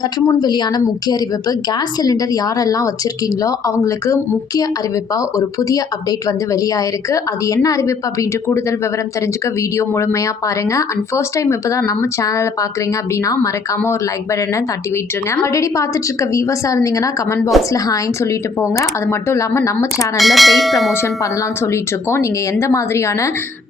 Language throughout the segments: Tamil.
சற்று முன் வெளியான முக்கிய அறிவிப்பு கேஸ் சிலிண்டர் யாரெல்லாம் வச்சுருக்கீங்களோ அவங்களுக்கு முக்கிய அறிவிப்பாக ஒரு புதிய அப்டேட் வந்து வெளியாயிருக்கு. அது என்ன அறிவிப்பு அப்படின்ற கூடுதல் விவரம் தெரிஞ்சுக்க வீடியோ முழுமையாக பாருங்கள் அண்ட் ஃபர்ஸ்ட் டைம் இப்போ தான் நம்ம சேனலை பார்க்குறீங்க அப்படின்னா மறக்காமல் ஒரு லைக் பட்டனை தட்டி விட்டுருங்க. ஆல்ரெடி பார்த்துட்டு இருக்க வியூவர்ஸாக இருந்தீங்கன்னா கமெண்ட் பாக்ஸில் ஹாய்ன்னு சொல்லிட்டு போங்க. அது மட்டும் இல்லாமல் நம்ம சேனலில் பெய்ட் ப்ரமோஷன் பண்ணலாம்னு சொல்லிட்டு இருக்கோம் நீங்கள் எந்த மாதிரியான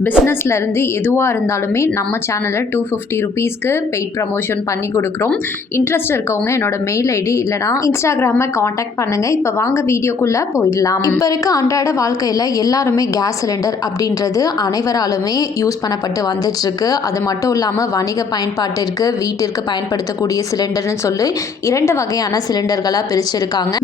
பிஸ்னஸ்ல இருந்து எதுவாக இருந்தாலுமே நம்ம சேனலில் டூ ஃபிஃப்டி ருபீஸ்க்கு பெய்ட் ப்ரமோஷன் பண்ணி கொடுக்குறோம். இன்ட்ரெஸ்ட் இருக்கவங்க என்னோட மெயில் ஐடி இல்லைனா இன்ஸ்டாகிராமை காண்டாக்ட் பண்ணுங்க. இப்போ வாங்க வீடியோக்குள்ளே போயிடலாம். இப்போ இருக்க அன்றாட வாழ்க்கையில் எல்லாருமே கேஸ் சிலிண்டர் அப்படின்றது அனைவராலுமே யூஸ் பண்ணப்பட்டு வந்துட்டு இருக்கு அது மட்டும் இல்லாமல் வணிக பயன்பாட்டிற்கு வீட்டிற்கு பயன்படுத்தக்கூடிய சிலிண்டர்னு சொல்லி இரண்டு வகையான சிலிண்டர்களாக பிரிச்சிருக்காங்க.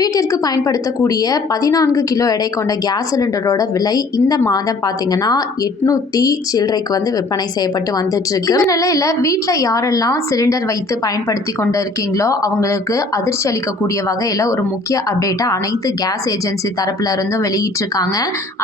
வீட்டிற்கு பயன்படுத்தக்கூடிய பதினான்கு கிலோ எடை கொண்ட கேஸ் சிலிண்டரோட விலை இந்த மாதம் பார்த்தீங்கன்னா எட்நூத்தி சில்லறைக்கு வந்து விற்பனை செய்யப்பட்டு வந்துட்டு இருக்கு இந்த நிலையில வீட்டில் யாரெல்லாம் சிலிண்டர் வைத்து பயன்படுத்தி கொண்டு இருக்கீங்களோ அவங்களுக்கு அதிர்ச்சி அளிக்கக்கூடிய வகையில் ஒரு முக்கிய அப்டேட்டை அனைத்து கேஸ் ஏஜென்சி தரப்புல இருந்தும் வெளியிட்டிருக்காங்க.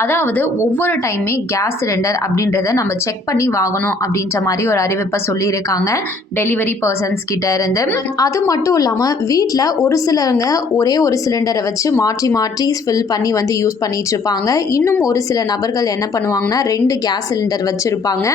அதாவது ஒவ்வொரு டைமே கேஸ் சிலிண்டர் அப்படின்றத நம்ம செக் பண்ணி வாங்கணும் அப்படின்ற மாதிரி ஒரு அறிவிப்பை சொல்லியிருக்காங்க டெலிவரி பர்சன்ஸ் கிட்ட இருந்து. அது மட்டும் இல்லாமல் வீட்டில் ஒரு சிலருங்க ஒரே ஒரு சிலிண்டரை வச்சு மாற்றி மாற்றி ஃபில் பண்ணி வந்து யூஸ் பண்ணிட்டு இருப்பாங்க இன்னும் ஒரு சில நபர்கள் என்ன பண்ணுவாங்கன்னா ரெண்டு கேஸ் சிலிண்டர் வச்சுருப்பாங்க.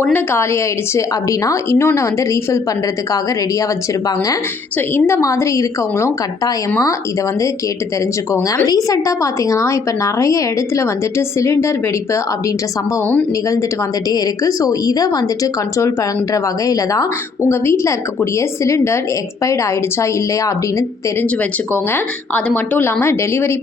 ஒன்று காலி ஆயிடுச்சு அப்படின்னா இன்னொன்று வந்து ரீஃபில் பண்ணுறதுக்காக ரெடியாக வச்சுருப்பாங்க. ஸோ இந்த மாதிரி இருக்கவங்களும் கட்டாயமாக இதை வந்து கேட்டு தெரிஞ்சுக்கோங்க. ரீசெண்டாக பார்த்தீங்கன்னா இப்போ நிறைய இடத்துல வந்துட்டு சிலிண்டர் வெடிப்பு அப்படின்ற சம்பவம் நிகழ்ந்துட்டு வந்துட்டே இருக்குது ஸோ இதை வந்துட்டு கண்ட்ரோல் பண்ணுற வகையில் தான் உங்கள் வீட்டில் இருக்கக்கூடிய சிலிண்டர் எக்ஸ்பைர்ட் ஆகிடுச்சா இல்லையா அப்படின்னு தெரிஞ்சு வச்சுக்கோங்க. அது மட்டும் இல்லாமல் டெலிவரி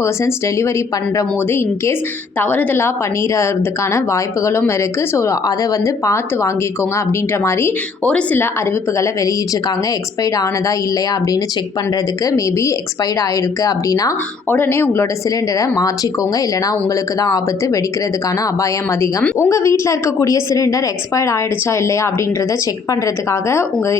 பர்சன்ஸ் டெலிவரி பண்ணுற போது இன்கேஸ் தவறுதலாக பண்ணிடுறதுக்கான வாய்ப்புகளும் இருக்குது ஸோ அதை வந்து பார்த்து வாங்கிக்கோங்க அப்படின்ற மாதிரி ஒரு சில அறிவிப்புகளை வெளியிட்டிருக்காங்க. எக்ஸ்பைர்ட் ஆனதாக இல்லையா அப்படின்னு செக் பண்ணுறதுக்கு மேபி எக்ஸ்பைர்ட் ஆகிருக்கு அப்படின்னா உடனே உங்களோட சிலிண்டரை மாற்றிக்கோங்க. இல்லைனா உங்களுக்கு தான் ஆபத்து. வெடிக்கிறதுக்கான அபாயம் அதிகம். உங்கள் வீட்டில் இருக்கக்கூடிய சிலிண்டர் எக்ஸ்பயர்ட் ஆகிடுச்சா இல்லையா அப்படின்றத செக் பண்ணுறதுக்காக உங்கள்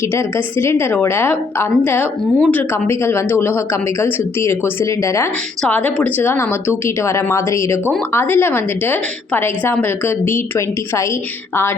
கிட்ட இருக்க சிலிண்டரோட அந்த மூன்று கம்பிகள் வந்து உலோக கம்பிகள் சுற்றி இருக்கும் சிலிண்டரை ஸோ அதை பிடிச்சி தான் நம்ம தூக்கிட்டு வர மாதிரி இருக்கும். அதில் வந்துட்டு ஃபார் எக்ஸாம்பிளுக்கு B twenty five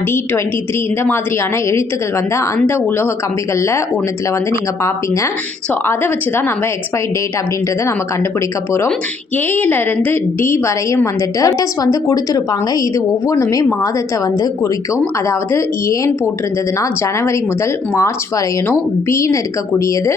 D twenty three இந்த மாதிரியான எழுத்துக்கள் வந்து அந்த உலோக கம்பிகளில் ஒன்றுத்தில் வந்து நீங்கள் பார்ப்பீங்க. ஸோ அதை வச்சு தான் நம்ம எக்ஸ்பைரி டேட் அப்படின்றத நம்ம கண்டுபிடிக்க போகிறோம் ஏயிலிருந்து டி வரையும் வந்துட்டு டெஸ்ட் வந்து கொடுத்துருப்பாங்க. இது ஒவ்வொன்றுமே மாதத்தை வந்து குறிக்கும். அதாவது ஏன் போட்டிருந்ததுன்னா ஜனவரி முதல் மார்ச் வரையணும். பின்னு இருக்கக்கூடியது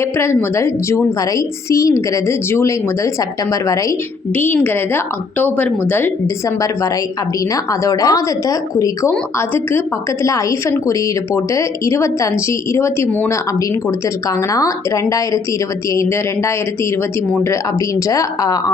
ஏப்ரல் முதல் ஜூன் வரை. சிங்கிறது ஜூலை முதல் செப்டம்பர் வரை. டிங்கிறது அக்டோபர் முதல் டிசம்பர் வரை அப்படின்னு அதோட மாதத்தை குறிக்கும். அதுக்கு பக்கத்தில் ஐஃபன் குறியீடு போட்டு இருபத்தஞ்சு இருபத்தி மூணு அப்படின்னு இருக்காங்கன்னா ரெண்டாயிரத்தி இருபத்தி ஐந்து ரெண்டாயிரத்தி இருபத்தி மூன்று அப்படின்ற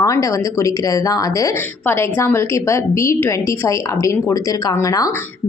ஆண்டை வந்து குறிக்கிறது தான் அது. ஃபார் எக்ஸாம்பிளுக்கு இப்போ பி டுவெண்ட்டி ஃபைவ் அப்படின்னு கொடுத்துருக்காங்கன்னா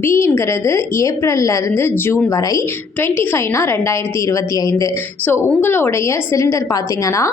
பிங்கிறது ஏப்ரல்ல இருந்து ஜூன் வரை டுவெண்ட்டி ஃபைவ்னா ரெண்டாயிரத்தி இருபத்தி ஐந்து. ஸோ உங்களுடைய சிலிண்டர் பார்த்தீங்கன்னா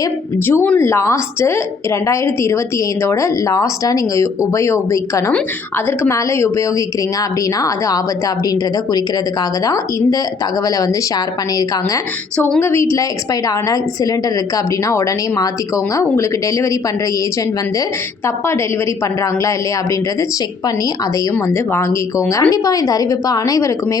ஏப் ஜூன் லாஸ்ட்டு ரெண்டாயிரத்தி இருபத்தி ஐந்தோட லாஸ்ட்டாக நீங்கள் உபயோகிக்கணும். அதற்கு மேலே உபயோகிக்கிறீங்க அப்படின்னா அது ஆபத்து அப்படின்றத குறிக்கிறதுக்காக தான் இந்த தகவலை வந்து ஷேர் சொல்லியிருக்காங்க. ஸோ உங்கள் வீட்டில் எக்ஸ்பைர்ட் ஆன சிலிண்டர் இருக்குது அப்படின்னா உடனே மாற்றிக்கோங்க உங்களுக்கு டெலிவரி பண்ணுற ஏஜென்ட் வந்து தப்பாக டெலிவரி பண்ணுறாங்களா இல்லையா அப்படின்றது செக் பண்ணி அதையும் வந்து வாங்கிக்கோங்க. கண்டிப்பாக இந்த அறிவிப்பு அனைவருக்குமே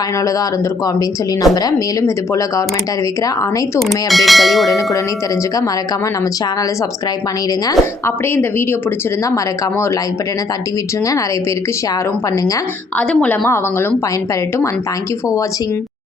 பயனுள்ளதாக இருந்திருக்கும் அப்படின்னு சொல்லி நம்புகிறேன் மேலும் இது போல் கவர்மெண்ட் அறிவிக்கிற அனைத்து உண்மை அப்டேட்களையும் உடனுக்குடனே தெரிஞ்சுக்க மறக்காமல் நம்ம சேனலை சப்ஸ்கிரைப் பண்ணிவிடுங்க அப்படியே இந்த வீடியோ பிடிச்சிருந்தா மறக்காமல் ஒரு லைக் பட்டனை தட்டி விட்டுருங்க. நிறைய பேருக்கு ஷேரும் பண்ணுங்கள் அது மூலமாக அவங்களும் பயன்பெறட்டும். அண்ட் தேங்க்யூ ஃபார் வாட்சிங்